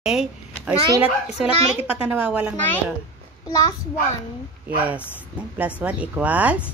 Okay? O, Nine, isulat, isulat mo nine, rin ipat na nawawalang numero. 9 plus 1. Yes. 9 plus 1 equals?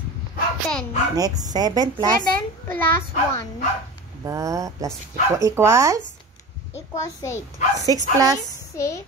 10. Next, 7 plus? 7 plus 1 Ba, plus equals? equals 8. 6 plus? 6,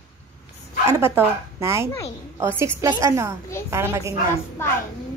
Ano ba to? 9? 9. O, 6 plus ano? Para maging 9. plus 5.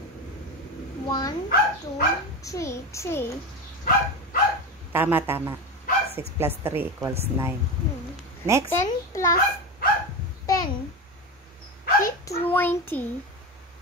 1, 2, 3, 3. Tama, tama. 6 plus 3 equals 9. Hmm. Next. 10 plus 10. Di 20.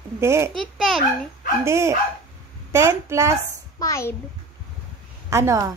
Hindi. Di 10. Hindi. 10 plus 5. ano?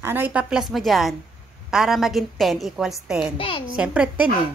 Ano ipa-plus mo dyan? Para maging 10 equals 10. 10. Siyempre 10 eh.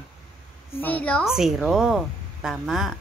0. 0. Tama.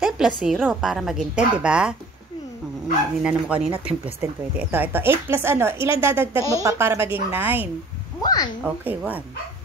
10 plus 0 para maging 10, di ba? Hmm. Mm, ninanong mo kanina, 10 plus 10, 20. Ito, ito. 8 plus ano? Ilan dadagdag mo pa para maging 9? 1. Okay, 1.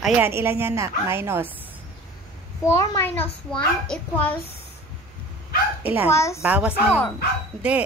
Ayan, ilan yan nak? Minus. 4 minus 1 equals Ilan? Equals Bawas mo. four. yung- Hindi.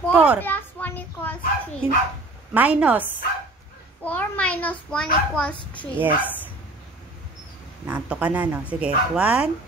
4 Four. plus 1 equals 3. Hin- Minus. 4 minus 1 equals 3. Yes. Naanto ka na, no? Sige. 1.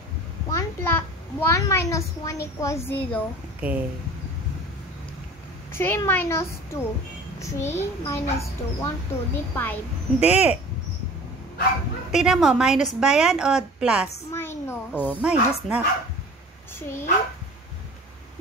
1 plus 1 minus 1 equals 0. Okay. 3 minus 2. 3 minus 2. 1, 2. Di 5. Hindi. Tingnan mo, minus ba yan o plus? Minus Oh, minus na. 3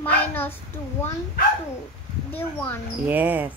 minus 2. 1, 2. Di 1. Yes.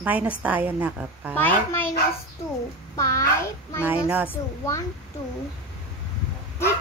Minus tayo na 5 kapag. minus 2. 5 Minus. minus 2. 1, 2. Di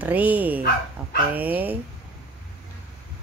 3. 3. Okay.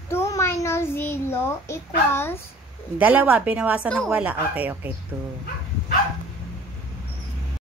2 minus 0 equals Dalawa, binawasan ng wala. Okay, okay. 2.